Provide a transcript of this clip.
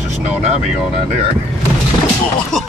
there's just no nami going on there.